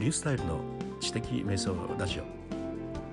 リュースタイルの知的瞑想ラジオ。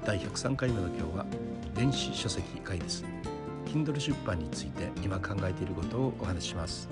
第103回目の今日は電子書籍会です。Kindle 出版について今考えていることをお話しします。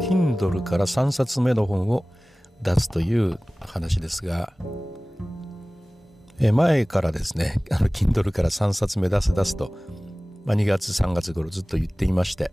キンドルから3冊目の本を出すという話ですがえ前からですね あの Kindle から3冊目出す出すと、まあ、2月3月頃ずっと言っていまして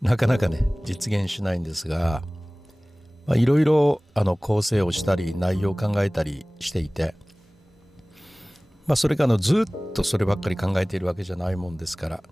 なかなかね実現しないんですがいろいろ構成をしたり内容を考えたりしていて、まあ、それからのずっとそればっかり考えているわけじゃないもんですから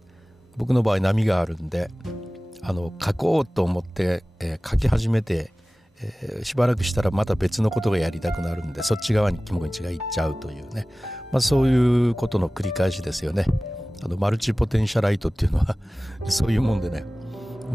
僕の場合波があるんであの書こうと思って、えー、書き始めてえー、しばらくしたらまた別のことがやりたくなるんでそっち側に気持ちがいっちゃうというね、まあ、そういうことの繰り返しですよね。あのマルチポテンシャライトっていうのは そういうもんでね。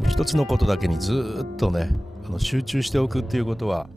一つのことだけにずっとねあの集中しておくっていうことは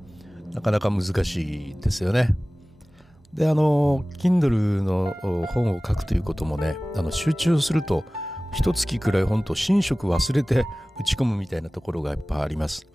なかなか難しいですよね。であの Kindle の本を書くということもねあの集中すると一月くらい本当寝食忘れて打ち込むみたいなところがやっぱあります。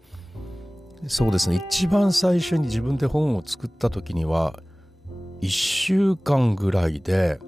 そうですね一番最初に自分で本を作った時には1週間ぐらいで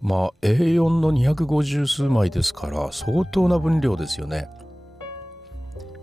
まあ A4 の250数枚ですから相当な分量ですよね。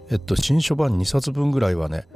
えっと新書版2冊分ぐらいはね、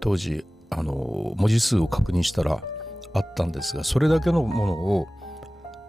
当時あの文字数を確認したらあったんですがそれだけのものを、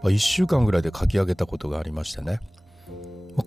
1週間ぐらいで書き上げたことがありましてね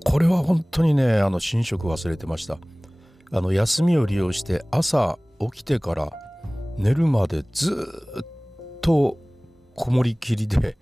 これは本当にねあの寝食忘れてました。あの休みを利用して朝起きてから寝るまでずっとこもりきりで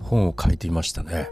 本を書いていましたね。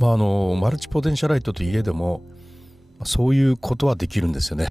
まああのマルチポテンシャライトといえどもそういうことはできるんですよね。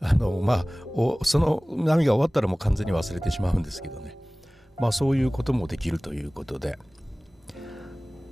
あのまあその波が終わったらもう完全に忘れてしまうんですけどね。まあそういうこともできるということで。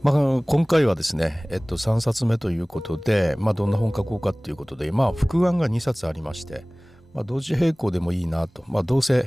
まあ、今回はですね、えっと、3冊目ということで、まあ、どんな本書こうかということで、まあ、副案が2冊ありまして、まあ、同時並行でもいいなと、まあ、どうせ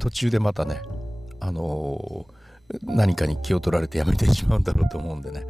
途中でまたね、あのー、何かに気を取られてやめてしまうんだろうと思うんでね、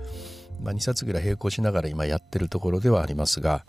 まあ、2冊ぐらい並行しながら今やってるところではありますが、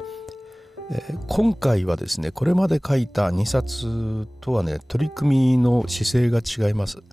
えー、今回はですねこれまで書いた2冊とはね取り組みの姿勢が違います、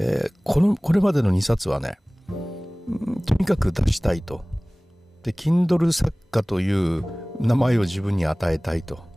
えー、このこれまでの2冊はねとにかく出したいと。で Kindle 作家という名前を自分に与えたいと。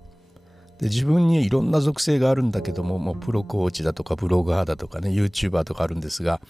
で自分にいろんな属性があるんだけどももうプロコーチだとかブロガーだとかね YouTuber とかあるんですが、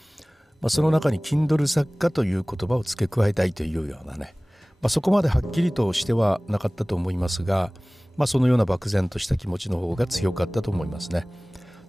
まあ、その中に Kindle 作家という言葉を付け加えたいというようなね、まあ、そこまではっきりとしてはなかったと思いますが、まあ、そのような漠然とした気持ちの方が強かったと思いますね。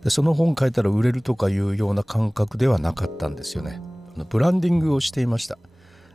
でその本書いたら売れるとかいうような感覚ではなかったんですよね。ブランディングをしていました。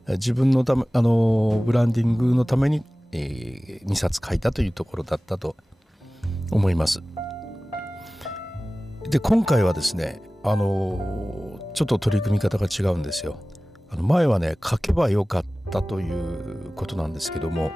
自分のためあのブランディングのために、えー、2冊書いたというところだったと思います。で今回はですねあのちょっと取り組み方が違うんですよ。あの前はね書けばよかったということなんですけども、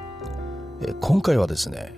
え今回はですね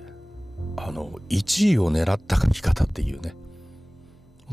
あの1位を狙った書き方っていうね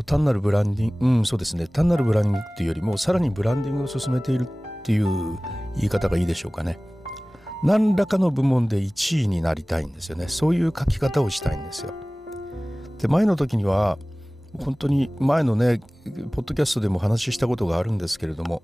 単なるブランディング、うん、そうですね、単なるブランディングっていうよりも、さらにブランディングを進めているっていう言い方がいいでしょうかね。何らかの部門で1位になりたいんですよね。そういう書き方をしたいんですよ。で、前の時には、本当に前のね、ポッドキャストでも話したことがあるんですけれども、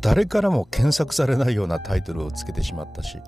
誰からも検索されないようなタイトルをつけてしまったし、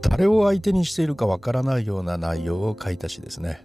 誰を相手にしているかわからないような内容を書いたしですね。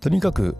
とにかく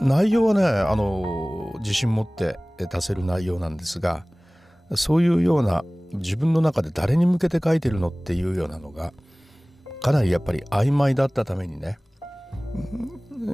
内容はねあの自信持って出せる内容なんですがそういうような自分の中で誰に向けて書いてるのっていうようなのがかなりやっぱり曖昧だったためにね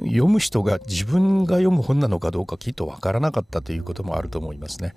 読む人が自分が読む本なのかどうかきっとわからなかったということもあると思いますね。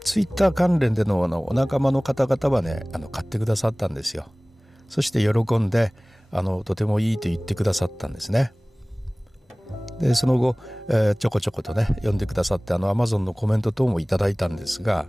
ツイッター関連でのあのお仲間の方々はねあの買ってくださったんですよ。そして喜んであのとてもいいと言ってくださったんですね。でその後、えー、ちょこちょことね読んでくださってあの Amazon のコメント等もいただいたんですが、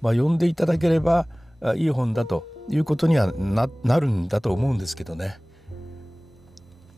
まあ、読んでいただければいい本だということにはなるんだと思うんですけどね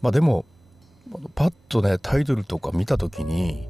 まあでもパッとねタイトルとか見た時に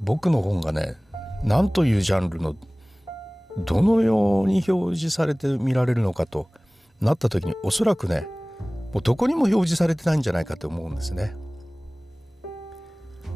僕の本がね何というジャンルのどのように表示されて見られるのかとなった時におそらくねもうどこにも表示されてないんじゃないかと思うんですね。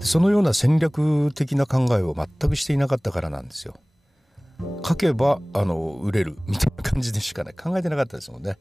そのような戦略的な考えを全くしていなかったからなんですよ。書けばあの売れるみたいな感じでしかね考えてなかったですもんね。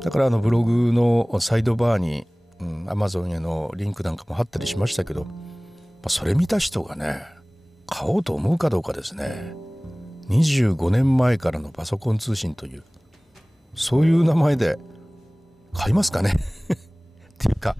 だからあのブログのサイドバーに、うん、Amazon へのリンクなんかも貼ったりしましたけど、まあ、それ見た人がね買おうと思うかどうかですね25年前からのパソコン通信というそういう名前で買いますかね っていうか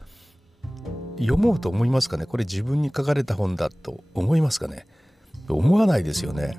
読もうと思いますかね？これ自分に書かれた本だと思いますかね？思わないですよね。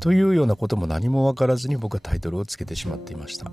というようなことも何も分からずに僕はタイトルをつけてしまっていました。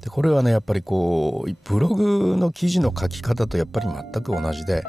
でこれはねやっぱりこうブログの記事の書き方とやっぱり全く同じで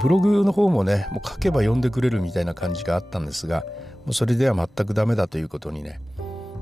ブログの方もねもう書けば読んでくれるみたいな感じがあったんですがもうそれでは全くダメだということにね、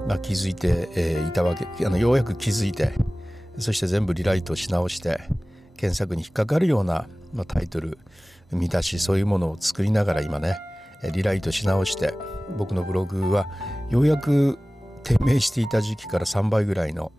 まあ、気づいて、え、いたわけあのようやく気づいてそして全部リライトし直して検索に引っかかるような、まあ、タイトル見出しそういうものを作りながら今ねリライトし直して僕のブログはようやく低迷していた時期から3倍ぐらいの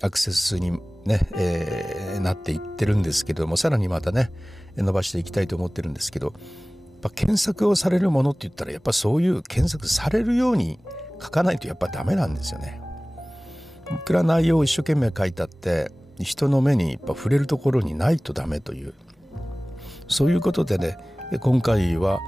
アクセス数にね、えー、なっていってるんですけどもさらにまたね伸ばしていきたいと思ってるんですけど検索をされるものって言ったらやっぱそういう検索されるように書かないとやっぱダメなんですよね。いくら内容を一生懸命書いたって人の目にやっぱ触れるところにないとダメという。そういうことでね今回は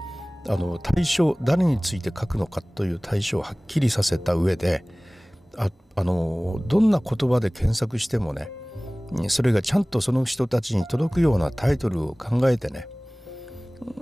あの対象誰について書くのかという対象をはっきりさせた上でああのどんな言葉で検索してもねそれがちゃんとその人たちに届くようなタイトルを考えてね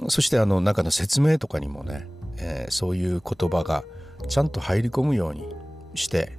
そしてあの中の説明とかにもね、えー、そういう言葉がちゃんと入り込むようにして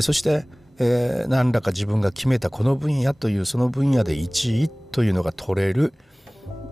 そして、えー、何らか自分が決めたこの分野というその分野で1位というのが取れる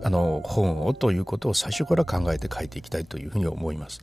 あの本をということを最初から考えて書いていきたいというふうに思います。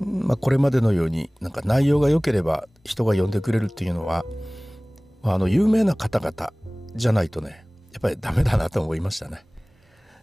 まあ、これまでのようになんか内容が良ければ人が読んでくれるっていうのは、まあ、あの有名な方々じゃないとねやっぱりダメだなと思いましたね。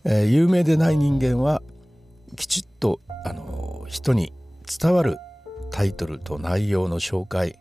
えー、有名でない人間はきちっとあの人に伝わるタイトルと内容の紹介、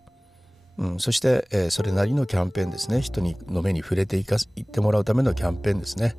うん、そして、えー、それなりのキャンペーンですね。人にの目に触れていかいってもらうためのキャンペーンですね、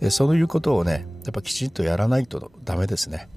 えー、そういうことをねやっぱきちんとやらないとダメですね。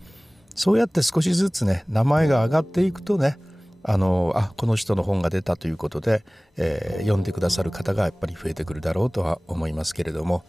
そうやって少しずつね名前が上がっていくとねあのあこの人の本が出たということで、えー、読んでくださる方がやっぱり増えてくるだろうとは思いますけれども、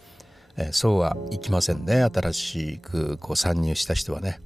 え、そうはいきませんね。新しくこう参入した人はね。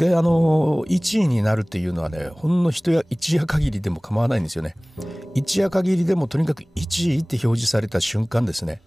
であの1位になるっていうのはねほんの一夜一夜限りでも構わないんですよね。一夜限りでもとにかく1位って表示された瞬間ですね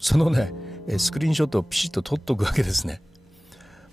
そのねスクリーンショットをピシッと撮っとくわけですね。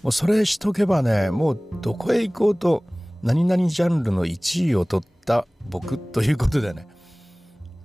もうそれしとけばねもうどこへ行こうと何々ジャンルの1位を取った僕ということでね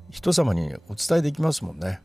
人様にお伝えできますもんね。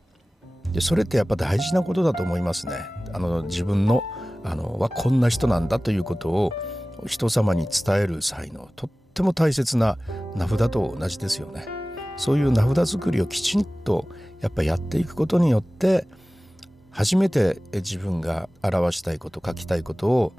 でそれってやっぱ大事なことだと思いますね。あの自分のあのはこんな人なんだということを人様に伝える際のとっても大切な名札と同じですよね。そういう名札作りをきちんとやっぱやっていくことによって初めて自分が表したいこと書きたいことを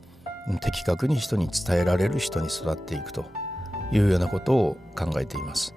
的確に人に伝えられる人に育っていくというようなことを考えています。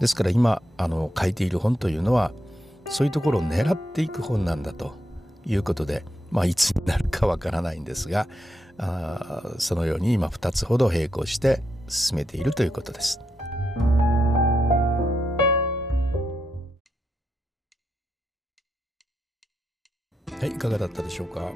ですから今あの書いている本というのはそういうところを狙っていく本なんだということで、まあ、いつになるかわからないんですがあそのように今2つほど並行して進めているということです。はい、いかがだったでしょうか？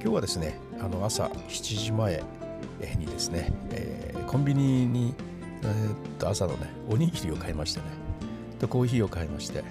今日はですね、あの朝7時前にですね、えー、コンビニに、えー、っと朝のね、おにぎりを買いましてね、とコーヒーを買いまして、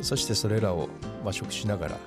そしてそれらを、まあ、食しながら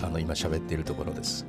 あの今喋っているところです。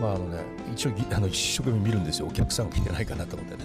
まああのね、一応 あの一生懸命見るんですよお客さんが来てないかなと思ってね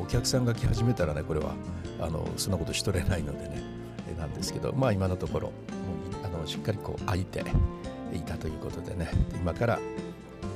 お客さんが来始めたらねこれはあのそんなことしとれないのでねなんですけどまあ今のところもうあのしっかりこう開いていたということでね今から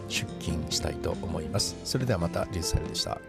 出勤したいと思います。それではまたリュウサルでした。